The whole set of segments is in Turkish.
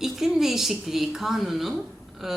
İklim değişikliği kanunu e,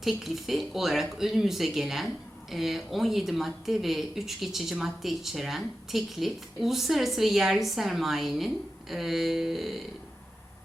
teklifi olarak önümüze gelen e, 17 madde ve 3 geçici madde içeren teklif, uluslararası ve yerli sermayenin e,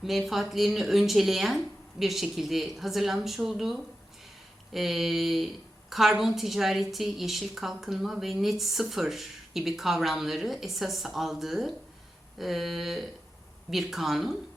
menfaatlerini önceleyen bir şekilde hazırlanmış olduğu, e, karbon ticareti, yeşil kalkınma ve net sıfır gibi kavramları esas aldığı e, bir kanun,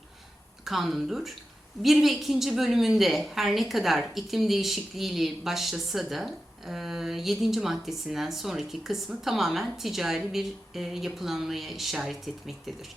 kanundur. Bir ve ikinci bölümünde her ne kadar iklim değişikliğiyle başlasa da e, yedinci maddesinden sonraki kısmı tamamen ticari bir e, yapılanmaya işaret etmektedir.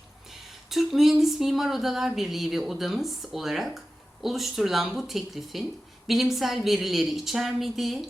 Türk Mühendis Mimar Odalar Birliği ve odamız olarak oluşturulan bu teklifin bilimsel verileri içermediği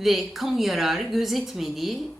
ve kamu yararı gözetmediği,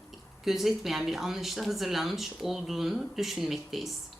gözetmeyen bir anlayışla hazırlanmış olduğunu düşünmekteyiz.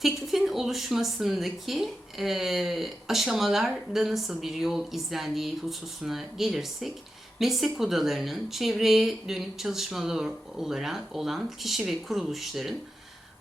Teklifin oluşmasındaki e, aşamalarda nasıl bir yol izlendiği hususuna gelirsek, meslek odalarının çevreye dönük çalışmaları olarak olan kişi ve kuruluşların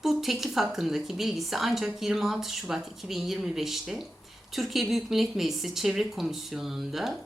bu teklif hakkındaki bilgisi ancak 26 Şubat 2025'te Türkiye Büyük Millet Meclisi Çevre Komisyonu'nda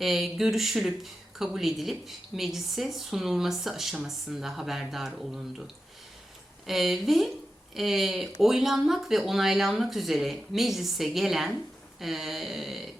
e, görüşülüp kabul edilip meclise sunulması aşamasında haberdar olundu. E, ve e, oylanmak ve onaylanmak üzere meclise gelen e,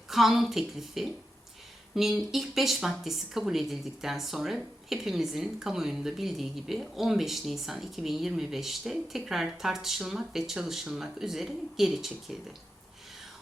kanun teklifinin ilk 5 maddesi kabul edildikten sonra hepimizin kamuoyunda bildiği gibi 15 Nisan 2025'te tekrar tartışılmak ve çalışılmak üzere geri çekildi.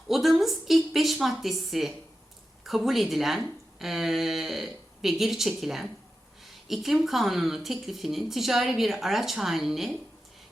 Odamız ilk 5 maddesi kabul edilen e, ve geri çekilen iklim kanunu teklifinin ticari bir araç haline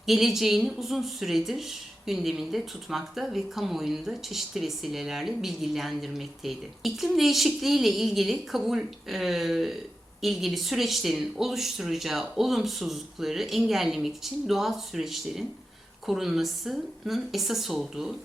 geleceğini uzun süredir gündeminde tutmakta ve kamuoyunda çeşitli vesilelerle bilgilendirmekteydi. İklim değişikliği ile ilgili kabul e, ilgili süreçlerin oluşturacağı olumsuzlukları engellemek için doğal süreçlerin korunmasının esas olduğu,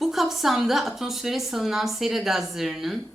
bu kapsamda atmosfere salınan sera gazlarının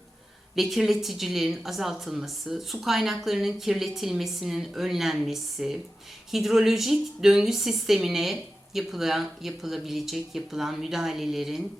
ve kirleticilerin azaltılması, su kaynaklarının kirletilmesinin önlenmesi, hidrolojik döngü sistemine yapılan, yapılabilecek yapılan müdahalelerin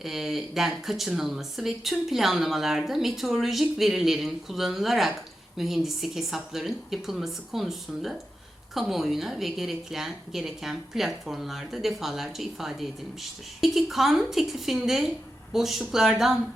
e, den kaçınılması ve tüm planlamalarda meteorolojik verilerin kullanılarak mühendislik hesapların yapılması konusunda kamuoyuna ve gereken, gereken platformlarda defalarca ifade edilmiştir. Peki kanun teklifinde boşluklardan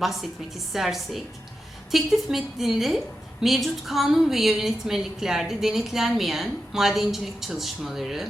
bahsetmek istersek, teklif metninde mevcut kanun ve yönetmeliklerde denetlenmeyen madencilik çalışmaları,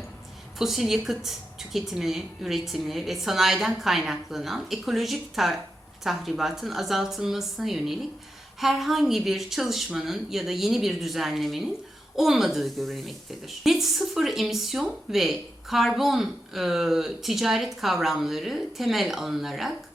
fosil yakıt tüketimi, üretimi ve sanayiden kaynaklanan ekolojik ta- tahribatın azaltılmasına yönelik herhangi bir çalışmanın ya da yeni bir düzenlemenin olmadığı görülmektedir. Net sıfır emisyon ve karbon e, ticaret kavramları temel alınarak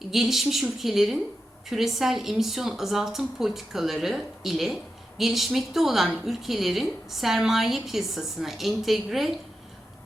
gelişmiş ülkelerin küresel emisyon azaltım politikaları ile gelişmekte olan ülkelerin sermaye piyasasına entegre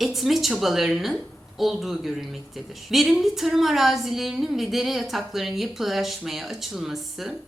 etme çabalarının olduğu görülmektedir. Verimli tarım arazilerinin ve dere yataklarının yapılaşmaya açılması,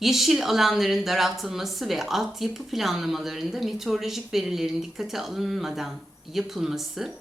yeşil alanların daraltılması ve altyapı planlamalarında meteorolojik verilerin dikkate alınmadan yapılması,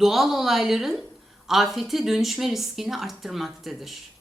doğal olayların afete dönüşme riskini arttırmaktadır.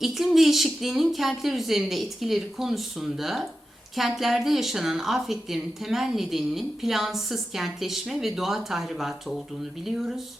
İklim değişikliğinin kentler üzerinde etkileri konusunda kentlerde yaşanan afetlerin temel nedeninin plansız kentleşme ve doğa tahribatı olduğunu biliyoruz.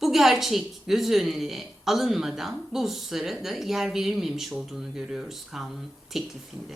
Bu gerçek göz önüne alınmadan bu hususlara da yer verilmemiş olduğunu görüyoruz kanun teklifinde.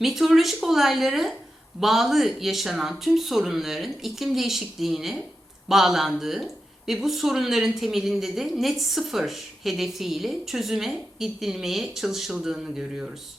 Meteorolojik olaylara bağlı yaşanan tüm sorunların iklim değişikliğine bağlandığı ve bu sorunların temelinde de net sıfır hedefiyle çözüme gidilmeye çalışıldığını görüyoruz.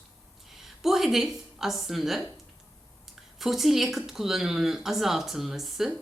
Bu hedef aslında fosil yakıt kullanımının azaltılması,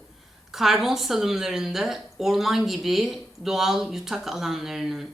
karbon salımlarında orman gibi doğal yutak alanlarının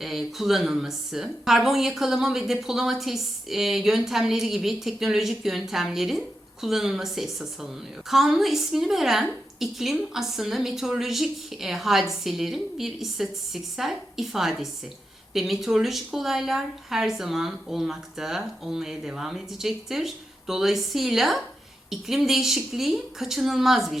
e, kullanılması, karbon yakalama ve depolama e, yöntemleri gibi teknolojik yöntemlerin kullanılması esas alınıyor. Kanunu ismini veren iklim aslında meteorolojik e, hadiselerin bir istatistiksel ifadesi ve meteorolojik olaylar her zaman olmakta, olmaya devam edecektir. Dolayısıyla iklim değişikliği kaçınılmaz bir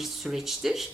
süreçtir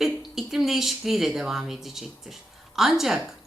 ve iklim değişikliği de devam edecektir. Ancak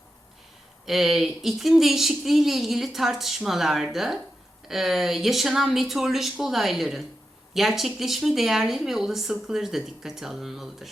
e, iklim değişikliği ile ilgili tartışmalarda e, yaşanan meteorolojik olayların gerçekleşme değerleri ve olasılıkları da dikkate alınmalıdır.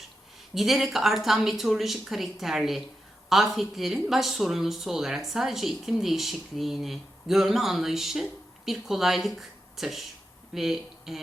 Giderek artan meteorolojik karakterli afetlerin baş sorumlusu olarak sadece iklim değişikliğini görme anlayışı bir kolaylıktır ve e,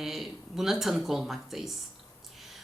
buna tanık olmaktayız.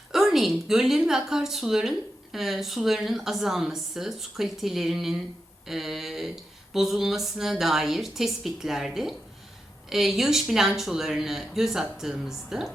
Örneğin göllerin ve akarsuların e, sularının azalması, su kalitelerinin e, bozulmasına dair tespitlerde e, yağış bilançolarını göz attığımızda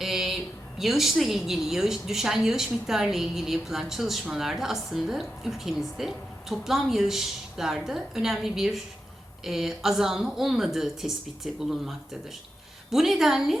e, yağışla ilgili, yağış, düşen yağış miktarı ile ilgili yapılan çalışmalarda aslında ülkemizde toplam yağışlarda önemli bir e, azalma olmadığı tespiti bulunmaktadır. Bu nedenle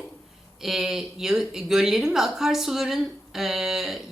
e, yağ, göllerin ve akarsuların e,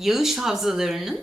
yağış havzalarının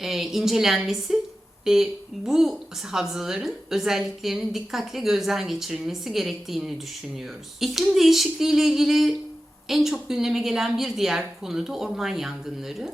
e, incelenmesi ve bu havzaların özelliklerinin dikkatle gözden geçirilmesi gerektiğini düşünüyoruz. İklim değişikliği ile ilgili en çok gündeme gelen bir diğer konu da orman yangınları.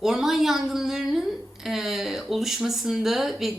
Orman yangınlarının e, oluşmasında ve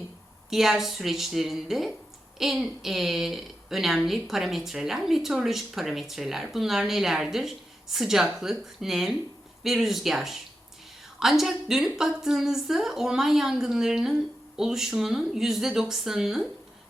diğer süreçlerinde en e, önemli parametreler meteorolojik parametreler. Bunlar nelerdir? Sıcaklık, nem ve rüzgar. Ancak dönüp baktığınızda orman yangınlarının oluşumunun %90'ının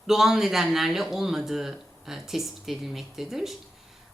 doğal nedenlerle olmadığı e, tespit edilmektedir.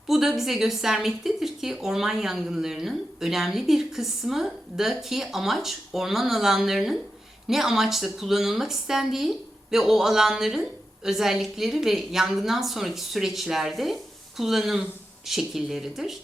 Bu da bize göstermektedir ki orman yangınlarının önemli bir kısmıdaki amaç orman alanlarının ne amaçla kullanılmak istendiği ve o alanların özellikleri ve yangından sonraki süreçlerde kullanım şekilleridir.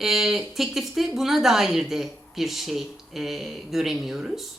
E, teklifte buna dair de bir şey e, göremiyoruz.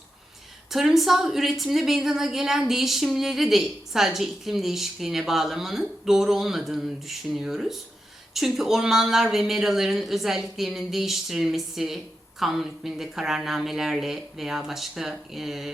Tarımsal üretimde meydana gelen değişimleri de sadece iklim değişikliğine bağlamanın doğru olmadığını düşünüyoruz. Çünkü ormanlar ve meraların özelliklerinin değiştirilmesi kanun hükmünde kararnamelerle veya başka e,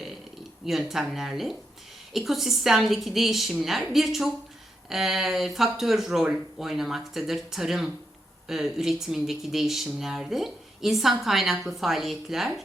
yöntemlerle ekosistemdeki değişimler birçok e, faktör rol oynamaktadır tarım e, üretimindeki değişimlerde. insan kaynaklı faaliyetler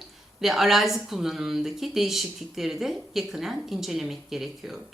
ve arazi kullanımındaki değişiklikleri de yakından incelemek gerekiyordu.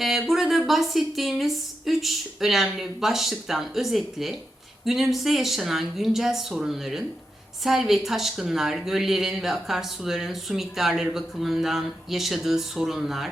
E, burada bahsettiğimiz üç önemli başlıktan özetle günümüzde yaşanan güncel sorunların sel ve taşkınlar, göllerin ve akarsuların su miktarları bakımından yaşadığı sorunlar,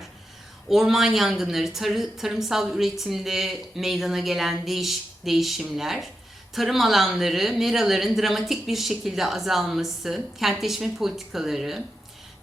orman yangınları, tarı, tarımsal üretimde meydana gelen değiş, değişimler, tarım alanları, meraların dramatik bir şekilde azalması, kentleşme politikaları,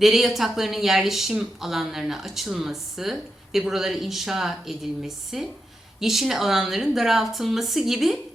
dere yataklarının yerleşim alanlarına açılması ve buralara inşa edilmesi, yeşil alanların daraltılması gibi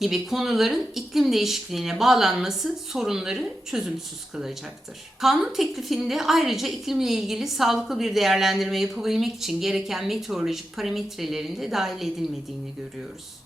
gibi konuların iklim değişikliğine bağlanması sorunları çözümsüz kılacaktır. Kanun teklifinde ayrıca iklimle ilgili sağlıklı bir değerlendirme yapabilmek için gereken meteorolojik parametrelerin de dahil edilmediğini görüyoruz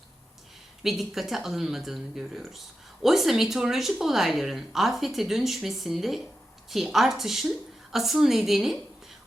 ve dikkate alınmadığını görüyoruz. Oysa meteorolojik olayların afete dönüşmesindeki artışın asıl nedeni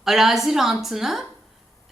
arazi rantına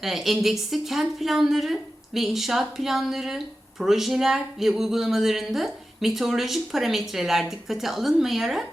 e, endeksli kent planları ve inşaat planları, projeler ve uygulamalarında meteorolojik parametreler dikkate alınmayarak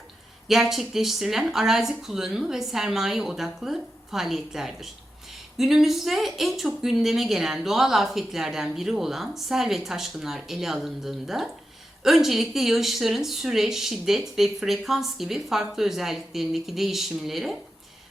gerçekleştirilen arazi kullanımı ve sermaye odaklı faaliyetlerdir. Günümüzde en çok gündeme gelen doğal afetlerden biri olan sel ve taşkınlar ele alındığında öncelikle yağışların süre, şiddet ve frekans gibi farklı özelliklerindeki değişimlere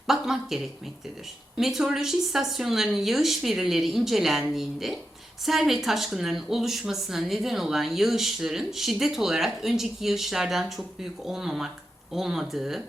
bakmak gerekmektedir. Meteoroloji istasyonlarının yağış verileri incelendiğinde sel ve taşkınların oluşmasına neden olan yağışların şiddet olarak önceki yağışlardan çok büyük olmamak olmadığı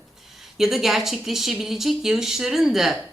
ya da gerçekleşebilecek yağışların da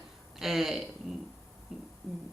e,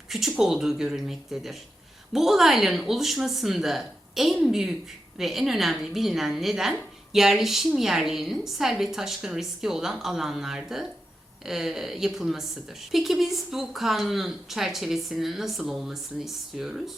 küçük olduğu görülmektedir. Bu olayların oluşmasında en büyük ve en önemli bilinen neden yerleşim yerlerinin sel ve taşkın riski olan alanlarda e, yapılmasıdır. Peki biz bu kanunun çerçevesinin nasıl olmasını istiyoruz?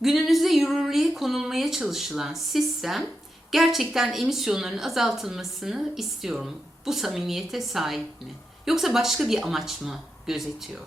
Günümüzde yürürlüğe konulmaya çalışılan sistem gerçekten emisyonların azaltılmasını istiyorum. Bu samimiyete sahip mi? Yoksa başka bir amaç mı gözetiyor?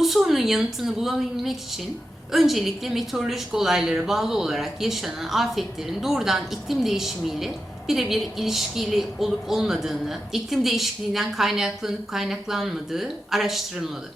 Bu sorunun yanıtını bulabilmek için öncelikle meteorolojik olaylara bağlı olarak yaşanan afetlerin doğrudan iklim değişimiyle birebir ilişkili olup olmadığını, iklim değişikliğinden kaynaklanıp kaynaklanmadığı araştırılmalı.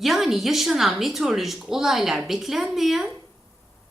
Yani yaşanan meteorolojik olaylar beklenmeyen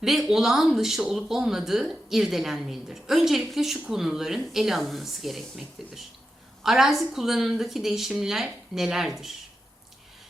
ve olağan dışı olup olmadığı irdelenmelidir. Öncelikle şu konuların ele alınması gerekmektedir. Arazi kullanımındaki değişimler nelerdir?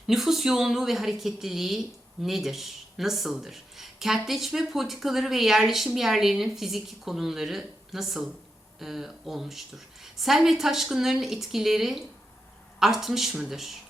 Nüfus yoğunluğu ve hareketliliği nedir? Nasıldır? Kentleşme politikaları ve yerleşim yerlerinin fiziki konumları nasıl e, olmuştur? Sel ve taşkınların etkileri artmış mıdır?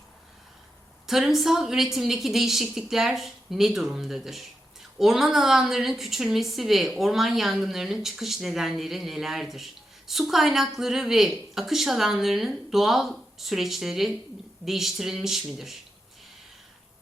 Tarımsal üretimdeki değişiklikler ne durumdadır? Orman alanlarının küçülmesi ve orman yangınlarının çıkış nedenleri nelerdir? Su kaynakları ve akış alanlarının doğal süreçleri değiştirilmiş midir?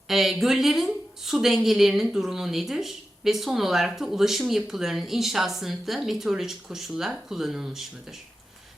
E, göllerin su dengelerinin durumu nedir? Ve son olarak da ulaşım yapılarının inşasında meteorolojik koşullar kullanılmış mıdır?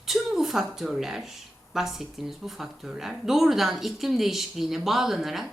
Tüm bu faktörler, bahsettiğimiz bu faktörler doğrudan iklim değişikliğine bağlanarak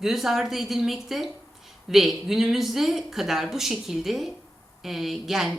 göz ardı edilmekte ve günümüzde kadar bu şekilde e, gel,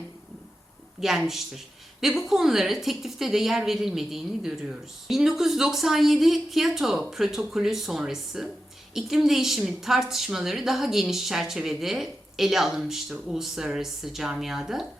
gelmiştir. Ve bu konulara teklifte de yer verilmediğini görüyoruz. 1997 Kyoto protokolü sonrası iklim değişimi tartışmaları daha geniş çerçevede ele alınmıştır uluslararası camiada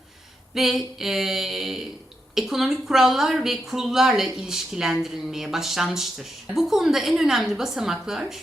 ve e, ekonomik kurallar ve kurullarla ilişkilendirilmeye başlanmıştır. Bu konuda en önemli basamaklar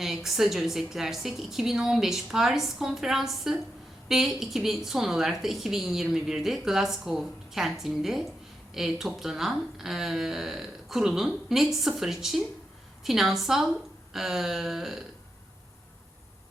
e, kısaca özetlersek 2015 Paris Konferansı ve 2000, son olarak da 2021'de Glasgow kentinde e, toplanan e, kurulun net sıfır için finansal e,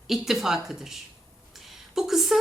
ittifakıdır. Bu kısa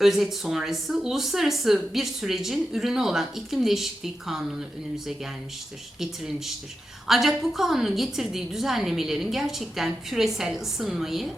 özet sonrası uluslararası bir sürecin ürünü olan iklim değişikliği kanunu önümüze gelmiştir, getirilmiştir. Ancak bu kanunun getirdiği düzenlemelerin gerçekten küresel ısınmayı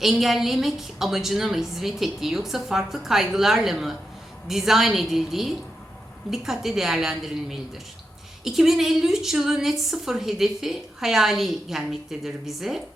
engellemek amacına mı hizmet ettiği yoksa farklı kaygılarla mı dizayn edildiği dikkatle değerlendirilmelidir. 2053 yılı net sıfır hedefi hayali gelmektedir bize.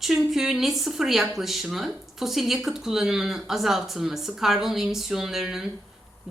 Çünkü net sıfır yaklaşımı fosil yakıt kullanımının azaltılması, karbon emisyonlarının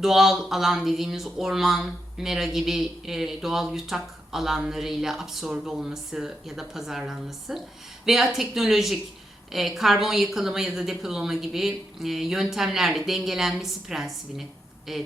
doğal alan dediğimiz orman, mera gibi e, doğal yutak alanlarıyla absorbe olması ya da pazarlanması veya teknolojik e, karbon yakalama ya da depolama gibi e, yöntemlerle dengelenmesi prensibine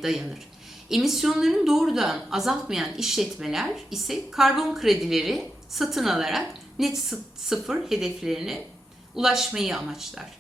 dayanır. Emisyonların doğrudan azaltmayan işletmeler ise karbon kredileri satın alarak net sıfır hedeflerine ulaşmayı amaçlar.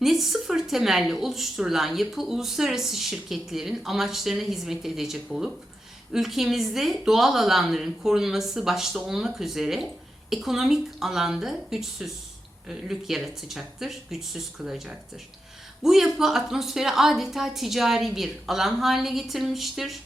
Net sıfır temelli oluşturulan yapı uluslararası şirketlerin amaçlarına hizmet edecek olup ülkemizde doğal alanların korunması başta olmak üzere ekonomik alanda güçsüzlük yaratacaktır, güçsüz kılacaktır. Bu yapı atmosferi adeta ticari bir alan haline getirmiştir,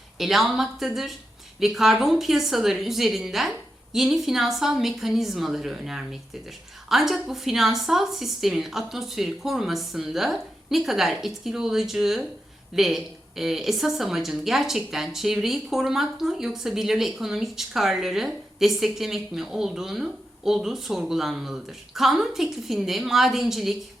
ele almaktadır ve karbon piyasaları üzerinden yeni finansal mekanizmaları önermektedir. Ancak bu finansal sistemin atmosferi korumasında ne kadar etkili olacağı ve e, esas amacın gerçekten çevreyi korumak mı yoksa belirli ekonomik çıkarları desteklemek mi olduğunu olduğu sorgulanmalıdır. Kanun teklifinde madencilik,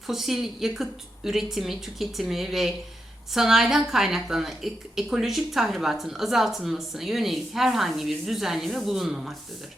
fosil yakıt üretimi, tüketimi ve sanayiden kaynaklanan ek- ekolojik tahribatın azaltılmasına yönelik herhangi bir düzenleme bulunmamaktadır.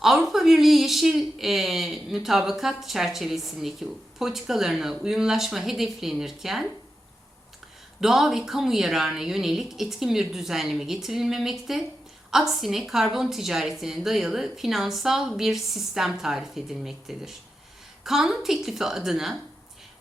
Avrupa Birliği Yeşil e, Mütabakat çerçevesindeki politikalarına uyumlaşma hedeflenirken doğa ve kamu yararına yönelik etkin bir düzenleme getirilmemekte, aksine karbon ticaretine dayalı finansal bir sistem tarif edilmektedir. Kanun teklifi adına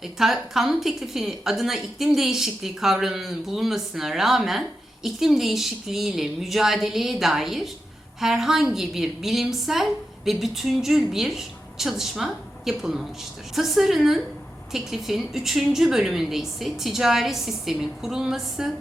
e, kanun teklifi adına iklim değişikliği kavramının bulunmasına rağmen iklim değişikliğiyle mücadeleye dair herhangi bir bilimsel ve bütüncül bir çalışma yapılmamıştır. Tasarının teklifin 3. bölümünde ise ticari sistemin kurulması,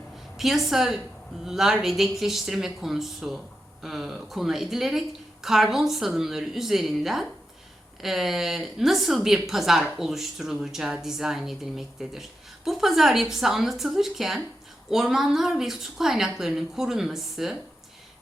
piyasalar ve denkleştirme konusu e, konu edilerek karbon salımları üzerinden e, nasıl bir pazar oluşturulacağı dizayn edilmektedir. Bu pazar yapısı anlatılırken ormanlar ve su kaynaklarının korunması,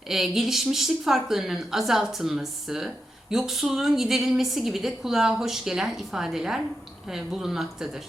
e, gelişmişlik farklarının azaltılması, yoksulluğun giderilmesi gibi de kulağa hoş gelen ifadeler e, bulunmaktadır.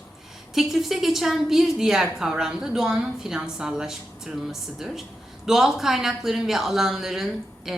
Teklifte geçen bir diğer kavram da doğanın finansallaştırılmasıdır. Doğal kaynakların ve alanların e,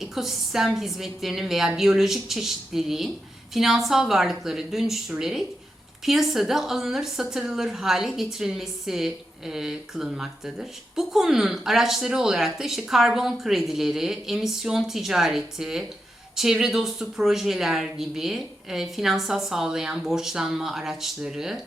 ekosistem hizmetlerinin veya biyolojik çeşitliliğin finansal varlıkları dönüştürülerek piyasada alınır satılır hale getirilmesi e, kılınmaktadır. Bu konunun araçları olarak da işte karbon kredileri, emisyon ticareti, çevre dostu projeler gibi e, finansal sağlayan borçlanma araçları,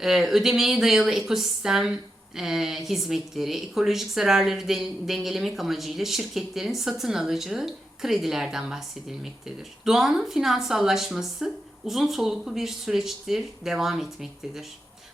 e, ödemeye dayalı ekosistem e, hizmetleri, ekolojik zararları den- dengelemek amacıyla şirketlerin satın alacağı kredilerden bahsedilmektedir. Doğanın finansallaşması uzun soluklu bir süreçtir, devam etmektedir.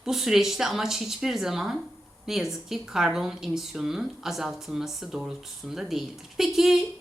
Bu süreçte amaç hiçbir zaman ne yazık ki karbon emisyonunun azaltılması doğrultusunda değildir. Peki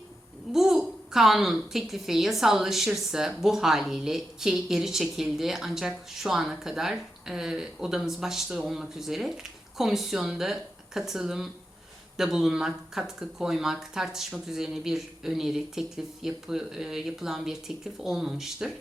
bu kanun teklifi yasallaşırsa bu haliyle ki geri çekildi ancak şu ana kadar e, odamız başta olmak üzere komisyonda katılımda bulunmak, katkı koymak, tartışmak üzerine bir öneri, teklif yapı, e, yapılan bir teklif olmamıştır.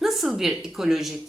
Nasıl bir ekolojik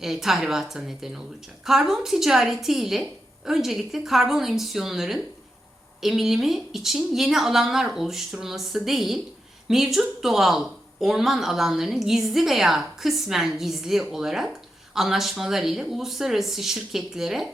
e, tahribata neden olacak? Karbon ticareti ile öncelikle karbon emisyonların emilimi için yeni alanlar oluşturulması değil, mevcut doğal orman alanlarının gizli veya kısmen gizli olarak anlaşmalar ile uluslararası şirketlere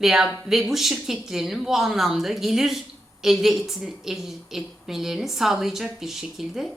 veya ve bu şirketlerin bu anlamda gelir elde etin, el- etmelerini sağlayacak bir şekilde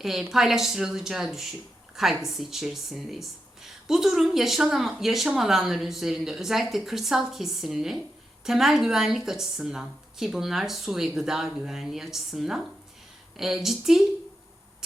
e, paylaştırılacağı düşün, kaygısı içerisindeyiz. Bu durum yaşam, yaşam alanları üzerinde özellikle kırsal kesimli temel güvenlik açısından ki bunlar su ve gıda güvenliği açısından e, ciddi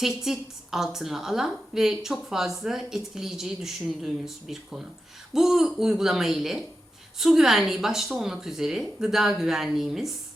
tehdit altına alan ve çok fazla etkileyeceği düşündüğümüz bir konu. Bu uygulama ile su güvenliği başta olmak üzere gıda güvenliğimiz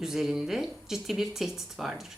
üzerinde ciddi bir tehdit vardır.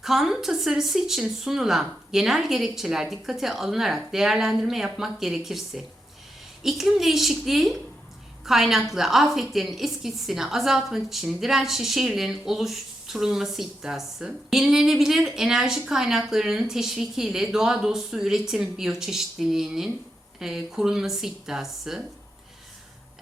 Kanun tasarısı için sunulan genel gerekçeler dikkate alınarak değerlendirme yapmak gerekirse, iklim değişikliği kaynaklı afetlerin etkisini azaltmak için dirençli şehirlerin oluşturulması iddiası, yenilenebilir enerji kaynaklarının teşvikiyle doğa dostu üretim biyoçeşitliliğinin e, korunması iddiası,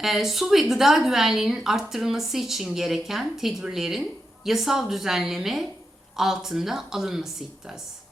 e, su ve gıda güvenliğinin arttırılması için gereken tedbirlerin yasal düzenleme altında alınması iddiası.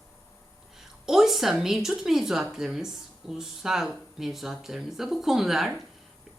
Oysa mevcut mevzuatlarımız, ulusal mevzuatlarımızda bu konular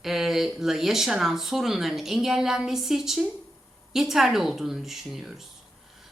ile yaşanan sorunların engellenmesi için yeterli olduğunu düşünüyoruz.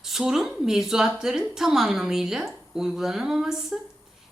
Sorun mevzuatların tam anlamıyla uygulanamaması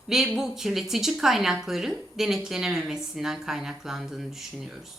ve bu kirletici kaynakların denetlenememesinden kaynaklandığını düşünüyoruz.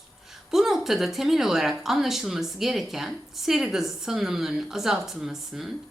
Bu noktada temel olarak anlaşılması gereken seri gazı salınımlarının azaltılmasının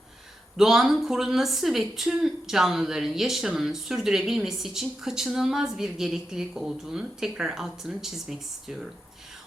doğanın korunması ve tüm canlıların yaşamını sürdürebilmesi için kaçınılmaz bir gereklilik olduğunu tekrar altını çizmek istiyorum.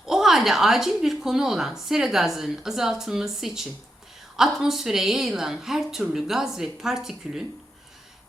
O halde acil bir konu olan sera gazlarının azaltılması için atmosfere yayılan her türlü gaz ve partikülün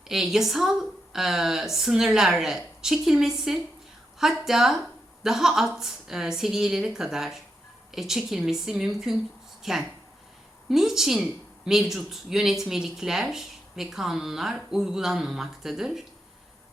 e, yasal e, sınırlara çekilmesi hatta daha alt e, seviyelere kadar e, çekilmesi mümkünken niçin mevcut yönetmelikler ve kanunlar uygulanmamaktadır,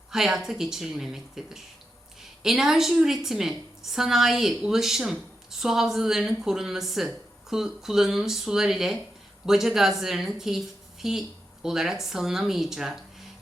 hayata geçirilmemektedir. Enerji üretimi, sanayi, ulaşım, su havzalarının korunması, kullanılmış sular ile baca gazlarının keyfi olarak salınamayacağı,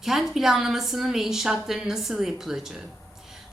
kent planlamasının ve inşaatların nasıl yapılacağı,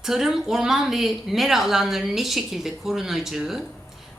tarım, orman ve mera alanlarının ne şekilde korunacağı,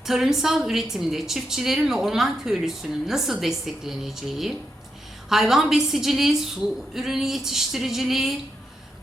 tarımsal üretimde çiftçilerin ve orman köylüsünün nasıl destekleneceği, hayvan besiciliği, su ürünü yetiştiriciliği,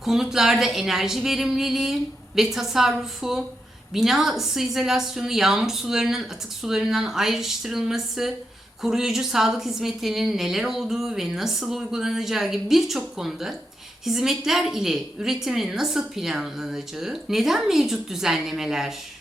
konutlarda enerji verimliliği ve tasarrufu, bina ısı izolasyonu, yağmur sularının atık sularından ayrıştırılması, koruyucu sağlık hizmetlerinin neler olduğu ve nasıl uygulanacağı gibi birçok konuda hizmetler ile üretimin nasıl planlanacağı, neden mevcut düzenlemeler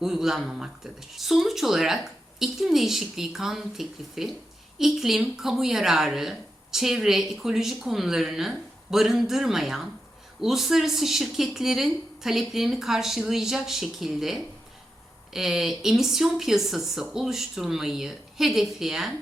uygulanmamaktadır. Sonuç olarak iklim değişikliği kanun teklifi, iklim, kamu yararı, çevre, ekoloji konularını barındırmayan, uluslararası şirketlerin taleplerini karşılayacak şekilde e, emisyon piyasası oluşturmayı hedefleyen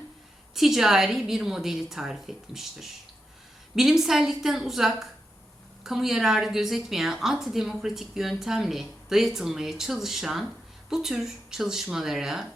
ticari bir modeli tarif etmiştir. Bilimsellikten uzak, kamu yararı gözetmeyen antidemokratik yöntemle dayatılmaya çalışan bu tür çalışmalara,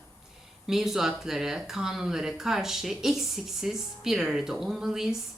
mevzuatlara, kanunlara karşı eksiksiz bir arada olmalıyız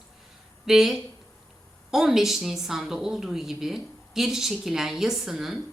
ve 15 Nisan'da olduğu gibi geri çekilen yasanın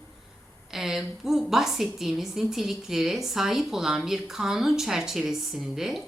e, bu bahsettiğimiz niteliklere sahip olan bir kanun çerçevesinde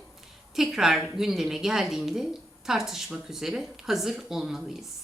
tekrar gündeme geldiğinde tartışmak üzere hazır olmalıyız.